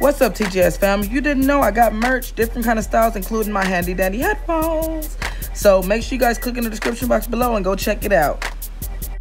What's up, TGS fam? You didn't know I got merch, different kind of styles, including my handy dandy headphones. So make sure you guys click in the description box below and go check it out.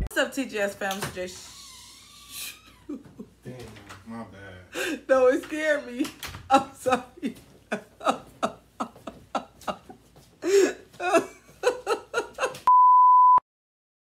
What's up, TGS fam? It's Damn, my bad. no, it scared me. I'm sorry.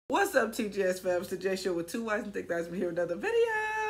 What's up, TGS fam? It's the J Show with two wives and thick thighs. We're here with another video.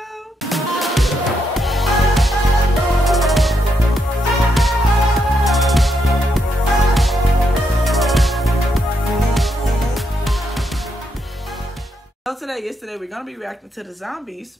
Yesterday, we're gonna be reacting to the zombies,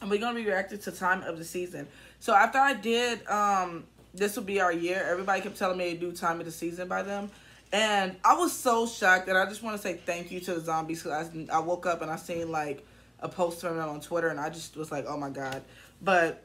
and we're gonna be reacting to time of the season. So after I did, um, this will be our year. Everybody kept telling me to do time of the season by them, and I was so shocked that I just want to say thank you to the zombies because I, I woke up and I seen like a post from them on Twitter, and I just was like, oh my god. But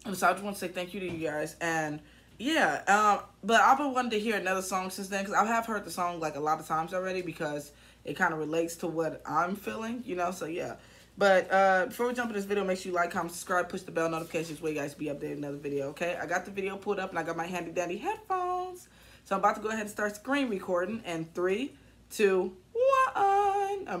so I just want to say thank you to you guys, and yeah, um, but I've been wanting to hear another song since then because I have heard the song like a lot of times already because it kind of relates to what I'm feeling, you know, so yeah. But uh, before we jump in this video, make sure you like, comment, subscribe, push the bell notifications where you guys be updated another video, okay? I got the video pulled up and I got my handy dandy headphones. So I'm about to go ahead and start screen recording in three, two, one. I'm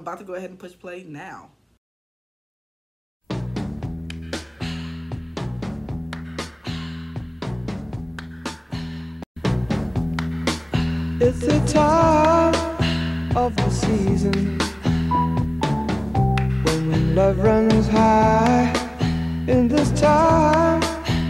about to go ahead and push play now. It's the time of the season when love runs high. In this time,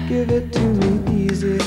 give it to me easy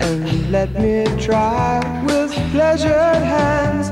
and let me try with pleasured hands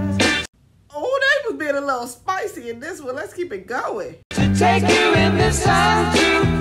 Oh, they was being a little spicy in this one. Let's keep it going. to take you in this time to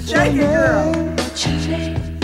What's your Shake girl.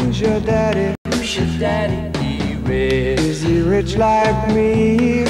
Who's your daddy? Who's your daddy? He rich. Is he rich like me?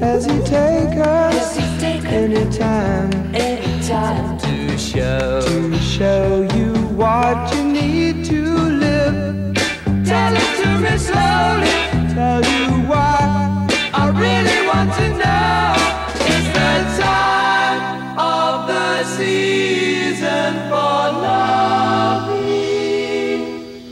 Has he take us Does he take anytime any time to show? to show you what you need to live? Tell it to me slowly. Tell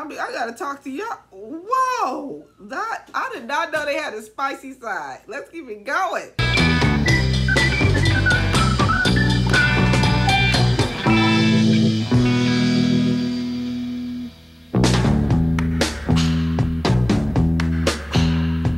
Hold on, the zombie. I gotta talk to y'all. Whoa, that I did not know they had a spicy side. Let's keep it going.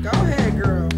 Go ahead, girl.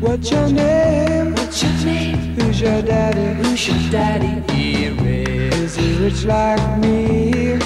What's your name? What's your name? Who's your daddy? Who's your daddy? He rich. Is he rich like me?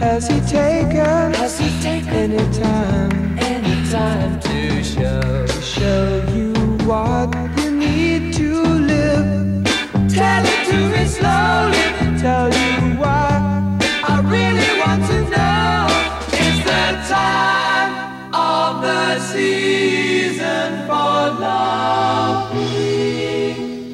Has he taken Has he taken anytime any time to show? to show you what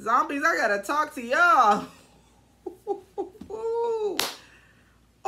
Zombies, I gotta talk to y'all.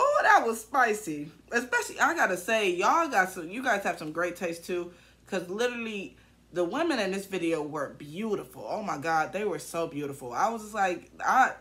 Oh, that was spicy. Especially, I gotta say, y'all got some. You guys have some great taste too, because literally, the women in this video were beautiful. Oh my god, they were so beautiful. I was just like, I,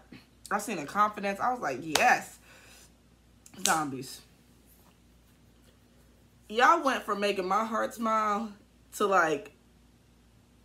I seen the confidence. I was like, yes, zombies. Y'all went from making my heart smile to like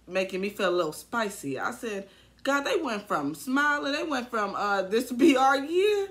making me feel a little spicy. I said, God, they went from smiling. They went from uh, this be our year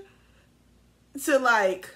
to like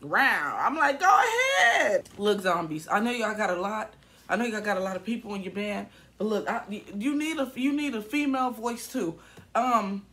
round. I'm like, go ahead. Look, zombies. I know y'all got a lot. I know y'all got a lot of people in your band, but look, I, you need a you need a female voice too. Um,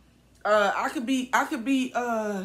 uh, I could be I could be uh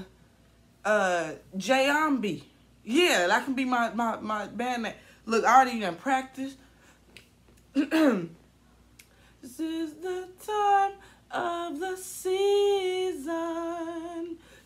uh Jayambi. Yeah, that can be my my my band. Look, I already done practice. this is the time of the season.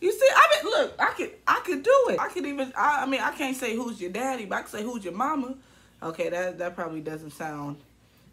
You see, I mean, look, I could, I could do it. I could even, I, I mean, I can't say who's your daddy, but I can say who's your mama. Okay, that that probably doesn't sound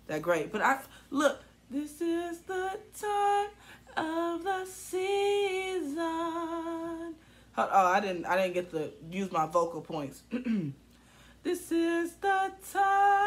that great, but I look. This is the time of the season. Oh, I didn't, I didn't get to use my vocal points. this is the time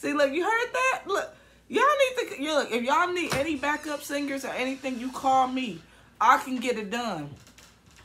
See, look, you heard that? Look, y'all need to you look. If y'all need any backup singers or anything, you call me. I can get it done.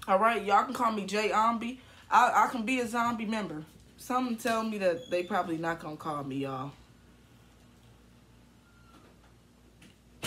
All right, y'all can call me Jay Ombi. I I can be a zombie member. Some tell me that they probably not gonna call me, y'all.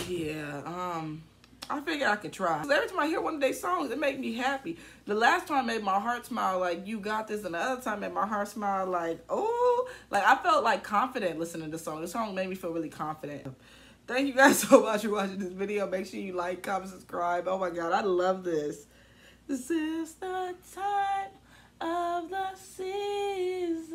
Yeah, um, I figured I could try. Every time I hear one of their songs, it make me happy. The last time made my heart smile like you got this, and the other time made my heart smile like oh, like I felt like confident listening to the song. The song made me feel really confident. Thank you guys so much for watching this video. Make sure you like, comment, subscribe. Oh my god, I love this. This is the time of the season.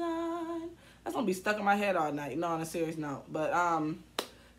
That's gonna be stuck in my head all night. No, on a serious note, but um.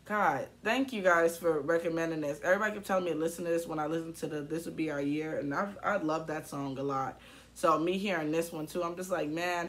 God, thank you guys for recommending this. Everybody kept telling me to listen to this when I listened to the This Would Be Our Year, and I I love that song a lot. So me hearing this one too, I'm just like, man,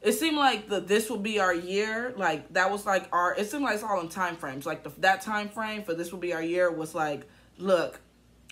it seemed like the This Will Be Our Year, like that was like our. It seemed like it's all in time frames. Like the, that time frame for This Will Be Our Year was like, look,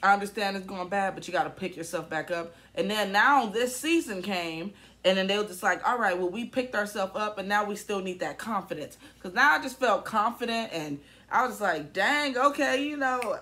I understand it's going bad, but you got to pick yourself back up. And then now this season came, and then they were just like, all right, well, we picked ourselves up, and now we still need that confidence. Because now I just felt confident, and I was like, dang, okay, you know,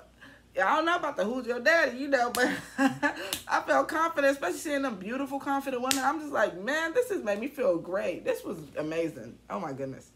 I don't know about the who's your daddy, you know, but I felt confident, especially seeing them beautiful, confident women. I'm just like, man, this has made me feel great. This was amazing. Oh my goodness.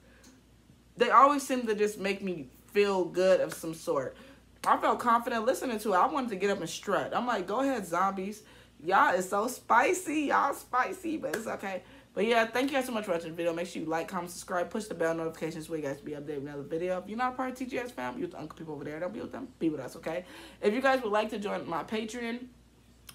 They always seem to just make me feel good of some sort. I felt confident listening to it. I wanted to get up and strut. I'm like, go ahead, zombies. Y'all is so spicy. Y'all spicy, but it's okay. But yeah, thank you guys so much for watching the video. Make sure you like, comment, subscribe, push the bell notifications so you guys be updated with another video. If you're not part of TGS fam, you're the uncle people over there. Don't be with them. Be with us, okay? If you guys would like to join my Patreon,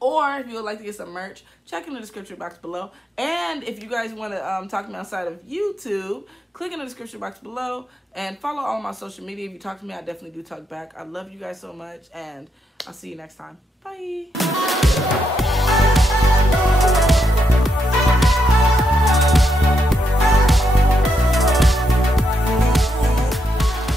or if you would like to get some merch, check in the description box below. And if you guys want to um, talk to me outside of YouTube, click in the description box below and follow all my social media. If you talk to me, I definitely do talk back. I love you guys so much, and I'll see you next time. Bye.